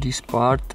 this part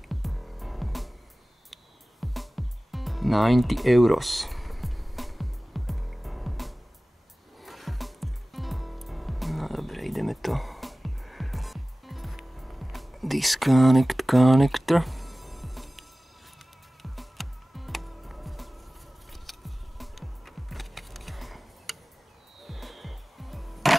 90 euros. No dobre ideme to disconnect connector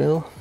Štupel.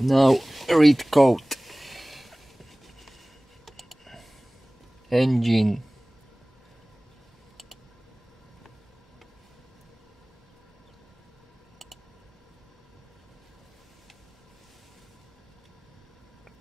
Now read code. Engine.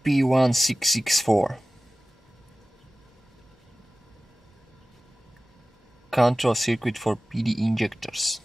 P1664. Control circuit for PD injectors.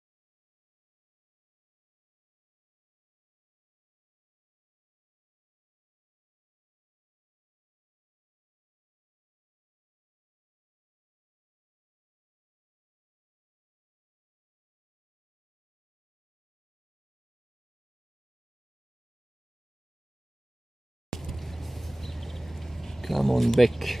Come on back.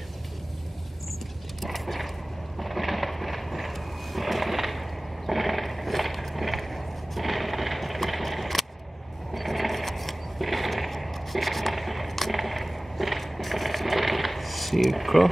Circle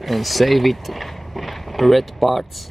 and save it red parts.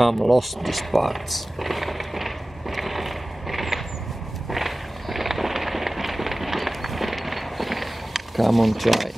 I'm lost these parts. Come on, try.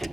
Come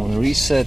on, reset.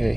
Okay.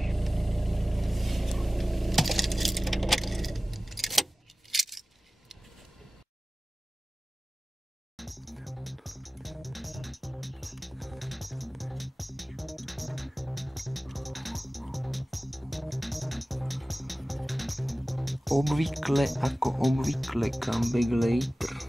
Obvykle ako obvykle come back later.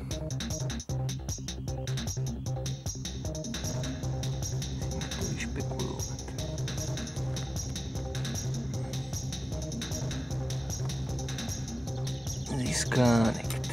disconnect.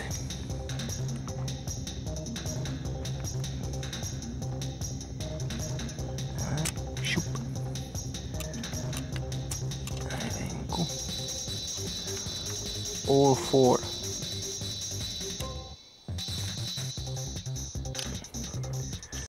All four.